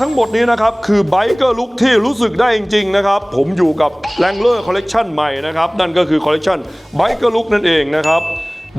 ทั้งหมดนี้นะครับ คือไบเกอร์ลุคที่รู้สึกได้จริงๆนะครับ ผมอยู่กับ w r a n g l e r Collection ใหม่นะครับ นั่นก็คือคอลเล t ชันไบเกอร์ลุคนั่นเองนะครับ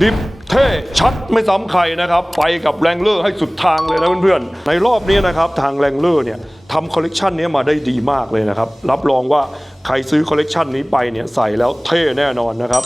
ดิฟเท่ชัดไม่ซ้ำใครนะครับ ไปกับแรงเลอร์ให้สุดทางเลยนะเพื่อนๆ ในรอบนี้นะครับทางแรงเลอร์เนี่ยทำคอลเลกชันนี้มาได้ดีมากเลยนะครับ รับรองว่าใครซื้อคอลเลกชันนี้ไปเนี่ยใส่แล้วเท่แน่นอนนะครับ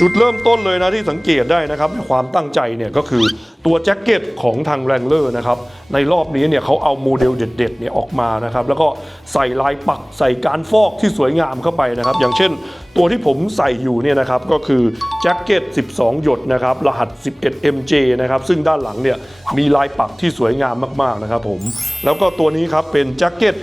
จุดเริ่มต้นเลยนะที่สังเกตได้นะครับในความตั้งใจเนี่ยก็คือตัวแจ็คเก็ตของทางแรงเลอร์นะครับในรอบนี้เนี่ยเขาเอาโมเดลเด็ดๆเนี่ยออกมานะครับแล้วก็ใส่ลายปักใส่การฟอกที่สวยงามเข้าไปนะครับ อย่างเช่น ตัวที่ผมใส่อยู่เนี่ยนะครับก็คือแจ็คเก็ต 12 หยดนะครับรหัส 11 MJ นะครับซึ่งด้านหลังเนี่ยมีลายปักที่สวยงามมากๆนะครับผมแล้วก็ตัวนี้ครับเป็นแจ็คเก็ต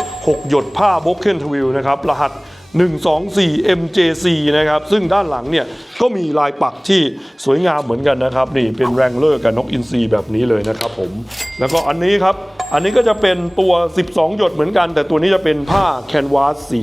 6 หยดผ้าโบเคนทวิลนะครับรหัส 124 MJC นะครับ ซึ่งด้านหลังเนี่ยก็มีลายปักที่สวยงามเหมือนกันนะครับ นี่เป็นแรงเลอร์กับนกอินทรีแบบนี้เลยนะครับผม แล้วก็อันนี้ครับ อันนี้ก็จะเป็นตัว 12 หยดเหมือนกัน แต่ตัวนี้จะเป็นผ้าแคนวาสสี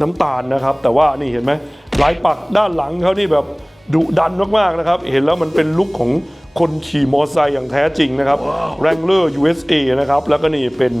น้ำตาลนะครับ แต่ว่านี่เห็นไหมลายปักด้านหลังเขานี่แบบดุดันมากๆนะครับ เห็นแล้วมันเป็นลุคของคนขี่มอเตอร์ไซค์อย่างแท้จริงนะครับ Wrangler USA นะครับ แล้วก็นี่เป็น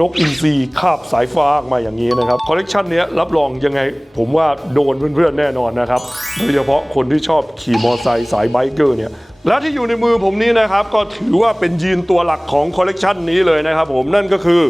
นกอินทรีคาบสายฟ้าออกมาอย่างนี้นะครับคอลเลกชันนี้รับรองยังไง ผมว่าโดนเพื่อนๆแน่นอนนะครับโดยเฉพาะคนที่ชอบขี่มอเตอร์ไซค์สายไบเกอร์เนี่ยและที่อยู่ในมือผมนี้นะครับ ก็ถือว่าเป็นยีนตัวหลักของคอลเลกชันนี้เลยนะครับผมนั่นก็คือ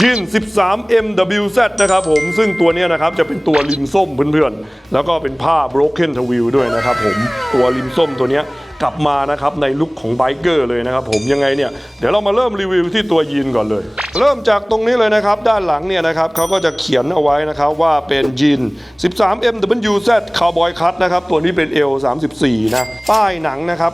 ยีน 13 MWZ นะครับผมซึ่งตัวนี้นะครับจะเป็นตัวริมส้มเพื่อนๆ แล้วก็เป็นผ้า broken t w i l ด้วยนะครับผมตัวริมส้มตัวนี้ กลับมานะครับในลุคของไบเกอร์เลยนะครับผมยังไงเนี่ยเดี๋ยวเรามาเริ่มรีวิวที่ตัวยีนก่อนเลย เริ่มจากตรงนี้เลยนะครับ ด้านหลังเนี่ยนะครับเขาก็จะเขียนเอาไว้นะครับว่าเป็นยีน 13 MWZ Cowboy Cut นะครับตัวนี้เป็น L 34 นะป้ายหนังนะครับ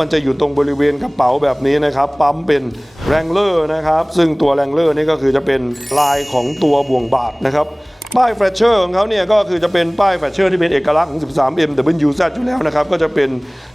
มันจะอยู่ตรงบริเวณกระเป๋าแบบนี้นะครับปั๊มเป็นแรงเลอร์นะครับซึ่งตัวแรงเลอร์นี่ก็คือจะเป็นลายของตัวบ่วงบาทนะครับ ป้ายแฟชเชอร์ของเขาเนี่ยก็คือจะเป็นป้ายแฟชเชอร์ที่เป็นเอกลักษณ์ของ 13M WZ อยู่แล้วนะครับ ก็จะเป็น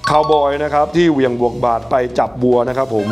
คาวบอยนะครับที่เหวี่ยงบวกบาทไปจับบัวนะครับผม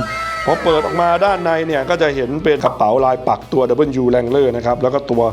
พอเปิดออกมาด้านในเนี่ยก็จะเห็นเป็นกระเป๋าลายปักตัว W Wrangler นะครับแล้วก็ตัว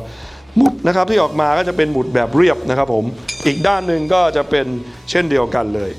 หมุดนะครับที่ออกมาก็จะเป็นหมุดแบบเรียบนะครับผมอีกด้านหนึ่งก็จะเป็นเช่นเดียวกันเลย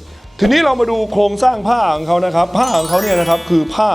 ทีนี้เรามาดูโครงสร้างผ้าของเขานะครับ ผ้าของเขาเนี่ยนะครับคือผ้า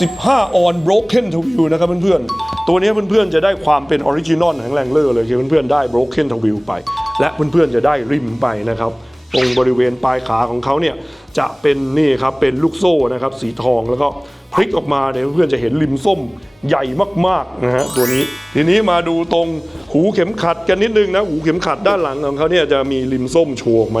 15 on broken t w i l นะครับเพื่อนๆ ตัวนี้เพื่อนๆจะได้ความเป็นออริจินอลแของแรงเลอร์เลยคือเพื่อนๆได้ broken t w i l ไป และเพื่อนๆจะได้ริมไปนะครับตรงบริเวณปลายขาของเขาเนี่ยจะเป็นนี่ครับเป็นลูกโซ่นะครับสีทองแล้วก็ พลิกออกมาเนี่ยเพื่อนจะเห็นริมส้มใหญ่มากๆนะฮะตัวนี้ ทีนี้มาดูตรงหูเข็มขัดกันนิดนึงนะหูเข็มขัดด้านหลังของเขาเนี่ยจะมีริมส้มโชว์ออกมา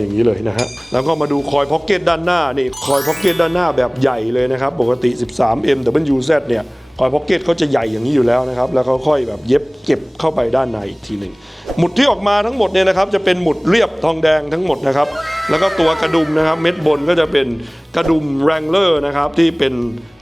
อย่างนี้เลยนะฮะแล้วก็มาดูคอยพ็อกเก็ตด้านหน้านี่คอยพ็อกเก็ตด้านหน้าแบบใหญ่เลยนะครับปกติ 13M WZ เนี่ยคอยพ็อกเก็ตเขาจะใหญ่อย่างนี้อยู่แล้วนะครับแล้วเขาค่อยแบบเย็บเก็บเข้าไปด้านในอีกทีหนึ่งหมุดที่ออกมาทั้งหมดเนี่ยนะครับจะเป็นหมุดเรียบทองแดงทั้งหมดนะครับแล้วก็ตัวกระดุมนะครับเม็ดบนก็จะเป็น กระดุมแรงเลอร์นะครับที่เป็น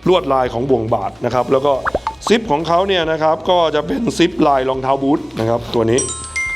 ลวดลายของบ่วงบาทนะครับแล้วก็ซิปของเขาเนี่ยนะครับก็จะเป็นซิปลายรองเท้าบูทนะครับตัวนี้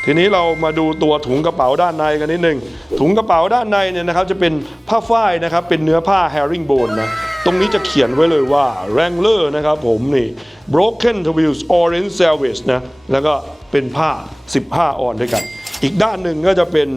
ทีนี้เรามาดูตัวถุงกระเป๋าด้านในกันนิดนึงถุงกระเป๋าด้านในเนี่ยนะครับจะเป็นผ้าฝ้ายนะครับเป็นเนื้อผ้า herringbone นะตรงนี้จะเขียนไว้เลยว่า Wrangler นะครับผมนี่ Broken t w i l s Orange Salvage นะแล้วก็เป็นผ้า 15 ออนด้วยกัน อีกด้านหนึ่งก็จะเป็น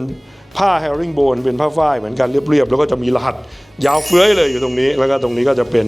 ผ้า herringbone เป็นผ้าฝ้ายเหมือนกันเรียบๆ แล้วก็จะมีรหัส ยาวเฟื้อยเลยอยู่ตรงนี้ แล้วก็ตรงนี้ก็จะเป็น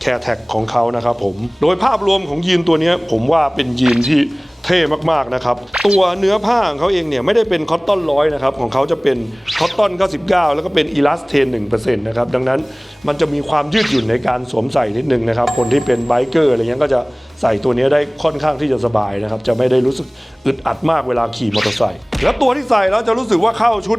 แคร์แท็กของเขานะครับผม โดยภาพรวมของยีนตัวนี้ผมว่าเป็นยีนที่เท่มากๆนะครับ ตัวเนื้อผ้าของเขาเองเนี่ยไม่ได้เป็นคอตตอนร้อยนะครับ ของเขาจะเป็นคอตตอน99 แล้วก็เป็นอีลาสเทน1%นะครับ ดังนั้นมันจะมีความยืดหยุ่นในการสวมใส่นิดนึงนะครับ คนที่เป็นไบเกอร์อะไรเงี้ยก็จะ ใส่ตัวนี้ได้ค่อนข้างที่จะสบายนะครับ จะไม่ได้รู้สึกอึดอัดมากเวลาขี่มอเตอร์ไซค์แล้วตัวที่ใส่แล้วจะรู้สึกว่าเข้าชุด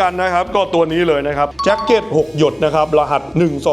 กันนะครับ ก็ตัวนี้เลยนะครับแจ็คเก็ต6 หยดนะครับ รหัส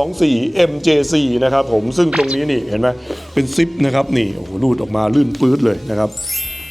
124 MJC นะครับผมซึ่งตรงนี้นี่เห็นไหมเป็นซิปนะครับนี่โอ้โหรูดออกมาลื่นปื๊ดเลยนะครับ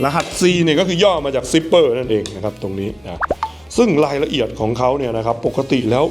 รหัส C เนี่ยก็คือย่อมาจากซิปเปอร์นั่นเองนะครับตรงนี้นะซึ่งรายละเอียดของเขาเนี่ยนะครับปกติแล้ว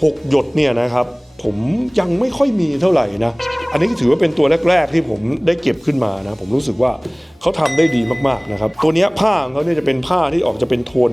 6 หยดเนี่ยนะครับผมยังไม่ค่อยมีเท่าไหร่นะ อันนี้ถือว่าเป็นตัวแรก ๆ ที่ผมได้เก็บขึ้นมานะ ผมรู้สึกว่าเขาทำได้ดีมากๆนะครับ ตัวเนี้ยผ้าของเขาเนี่ยจะเป็นผ้าที่ออกจะเป็นโทน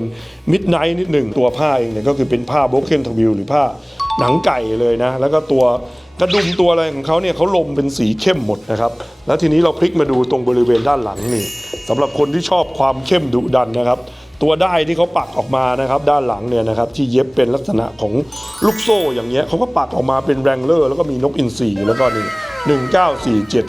มิดไนท์นิดหนึ่ง ตัวผ้าเองเนี่ยก็คือเป็นผ้าโบเคนทวิลหรือผ้าหนังไก่เลยนะ แล้วก็ตัวกระดุมตัวอะไรของเขาเนี่ยเขาลมเป็นสีเข้มหมดนะครับ แล้วทีนี้เราพลิกมาดูตรงบริเวณด้านหลังนี่สำหรับคนที่ชอบความเข้มดุดันนะครับ ตัวได้ที่เขาปักออกมานะครับด้านหลังเนี่ยนะครับที่เย็บเป็นลักษณะของลูกโซ่อย่างเงี้ยเขาก็ปักออกมาเป็นแรงเลอร์แล้วก็มีนกอินทรีแล้วก็นี่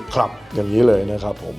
1947ครับอย่างนี้เลยนะครับผม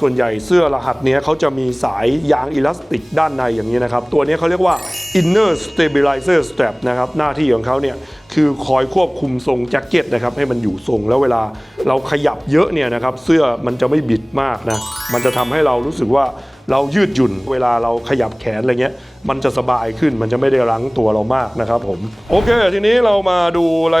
ส่วนใหญ่เสื้อรหัสเนี้ยเขาจะมีสายยางอิลาสติกด้านในอย่างนี้นะครับ ตัวนี้เขาเรียกว่า inner stabilizer strap นะครับ หน้าที่ของเขาเนี่ยคือคอยควบคุมทรงแจ็คเก็ตนะครับ ให้มันอยู่ทรงแล้วเวลาเราขยับเยอะเนี่ยนะครับ เสื้อมันจะไม่บิดมากนะ มันจะทำให้เรารู้สึกว่า เรายืดหยุ่นเวลาเราขยับแขนอะไรเงี้ย มันจะสบายขึ้นมันจะไม่ได้รั้งตัวเรามากนะครับผม โอเค ทีนี้เรามาดูรา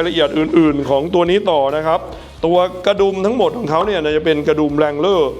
ยละเอียดอื่น ๆ ของตัวนี้ต่อนะครับ ตัวกระดุมทั้งหมดของเขาเนี่ยจะเป็นกระดุมแรงเลอร์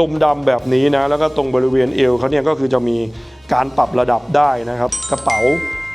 ลมดำแบบนี้นะ แล้วก็ตรงบริเวณเอวเขาเนี่ยก็คือจะมีการปรับระดับได้นะครับ กระเป๋า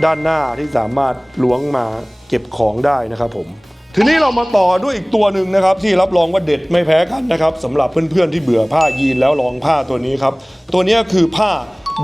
ด้านหน้าที่สามารถล้วงมาเก็บของได้นะครับผม ทีนี้เรามาต่อด้วยอีกตัวหนึ่งนะครับ ที่รับรองว่าเด็ดไม่แพ้กันนะครับสำหรับเพื่อนๆที่เบื่อผ้ายีนแล้วลองผ้าตัวนี้ครับ ตัวนี้คือผ้า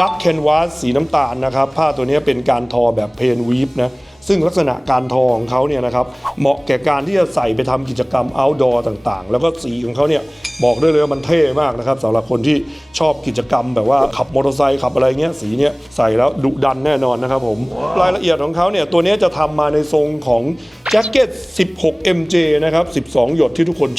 ดักแคนวาสสีน้ำตาลนะครับ ผ้าตัวนี้เป็นการทอแบบเพนวีฟนะซึ่งลักษณะการทอของเขาเนี่ยนะครับเหมาะแก่การที่จะใส่ไปทำกิจกรรม outdoor ต่างๆ แล้วก็สีของเขาเนี่ยบอกได้เลยว่ามันเท่มากนะครับสำหรับคนที่ชอบกิจกรรมแบบว่าขับมอเตอร์ไซค์ขับอะไรเงี้ยสีเนี่ยใส่แล้วดุดันแน่นอนนะครับผมรายละเอียดของเขาเนี่ยตัวนี้จะทำมาในทรงของ แจ็คเก็ต 16 MJ นะครับ 12 หยดที่ทุกคน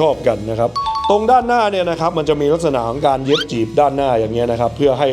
ชอบกันนะครับ ตรงด้านหน้าเนี่ยนะครับ มันจะมีลักษณะของการเย็บจีบด้านหน้าอย่างเงี้ยนะครับ เพื่อให้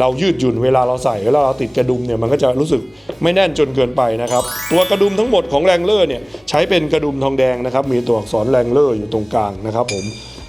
เรายืดหยุ่นเวลาเราใส่เวลาเราติดกระดุมเนี่ยมันก็จะรู้สึกไม่แน่นจนเกินไปนะครับ ตัวกระดุมทั้งหมดของแรงเลอร์เนี่ยใช้เป็นกระดุมทองแดงนะครับ มีตัวอักษรแรงเลอร์อยู่ตรงกลางนะครับผม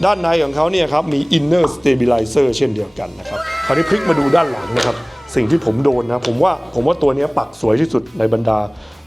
ด้านในของเขาเนี่ยครับมี inner stabilizer เช่นเดียวกันนะครับ คราวนี้พลิกมาดูด้านหลังนะครับ สิ่งที่ผมโดนนะผมว่าผมว่าตัวนี้ปักสวยที่สุดในบรรดา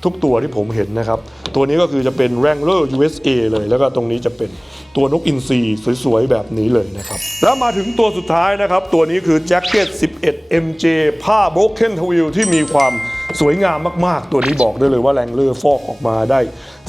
ทุกตัวที่ผมเห็นนะครับ ตัวนี้ก็คือจะเป็น Wrangler USA เลย แล้วก็ตรงนี้จะเป็นตัวนกอินทรีสวยๆ แบบนี้เลยนะครับ แล้วมาถึงตัวสุดท้ายนะครับ ตัวนี้คือแจ็คเก็ต 11 MJ ผ้า Broken t w i l ที่มีความสวยงามมากๆ ตัวนี้บอกได้เลยว่าแรงเลอร์ฟอกออกมาได้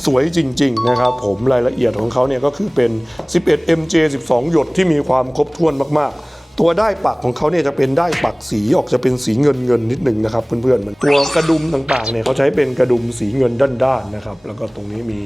สวยจริง ๆ นะครับผมรายละเอียดของเขาเนี่ยก็คือเป็น 11 MJ 12 หยดที่มีความครบถ้วนมากๆ ตัวได้ปักของเขาเนี่ยจะเป็นได้ปักสีออกจะเป็นสีเงินเงินนิดหนึ่งนะครับเพื่อนๆมันตัวกระดุมต่างๆเนี่ยเขาใช้เป็นกระดุมสีเงินด้านๆนะครับแล้วก็ตรงนี้มี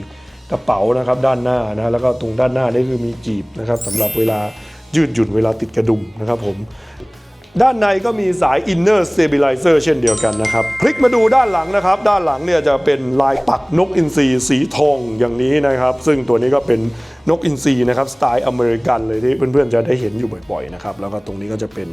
กระเป๋านะครับด้านหน้านะแล้วก็ตรงด้านหน้านี่คือมีจีบนะครับสำหรับเวลายืดหยุ่นเวลาติดกระดุมนะครับผม ด้านในก็มีสาย inner stabilizer เช่นเดียวกันนะครับ พลิกมาดูด้านหลังนะครับ ด้านหลังเนี่ยจะเป็นลายปักนกอินทรีสีทองอย่างนี้นะครับ ซึ่งตัวนี้ก็เป็นนกอินทรีนะครับสไตล์อเมริกันเลยที่เพื่อนๆจะได้เห็นอยู่บ่อยๆนะครับ แล้วก็ตรงนี้ก็จะเป็น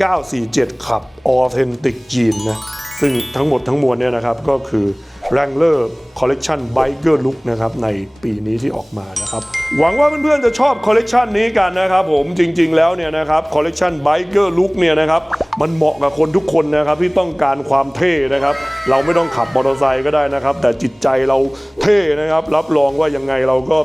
1947ขับ Authentic Jean นะ ซึ่งทั้งหมดทั้งมวลเนี่ยนะครับก็คือ Wrangler Collection Biker Look นะครับในปีนี้ที่ออกมานะครับหวังว่าเพื่อนๆจะชอบคอลเลกชันนี้กันนะครับผมจริงๆแล้วเนี่ยนะครับคอลเลกชัน Biker Look เนี่ยนะครับมันเหมาะกับคนทุกคนนะครับที่ต้องการความเท่นะครับเราไม่ต้องขับมอเตอร์ไซค์ก็ได้นะครับ แต่จิตใจเราเท่นะครับรับรองว่ายังไงเราก็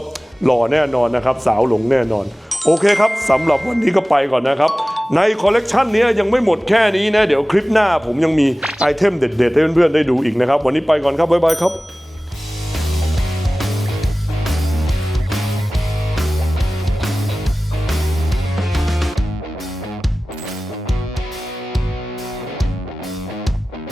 หล่อแน่นอนนะครับ สาวหลงแน่นอน โอเคครับสำหรับวันนี้ก็ไปก่อนนะครับ ในคอลเลกชันนี้ยังไม่หมดแค่นี้นะ เดี๋ยวคลิปหน้าผมยังมีไอเทมเด็ดๆ ให้เพื่อนๆ ได้ดูอีกนะครับ วันนี้ไปก่อนครับ บ๊ายบายครับ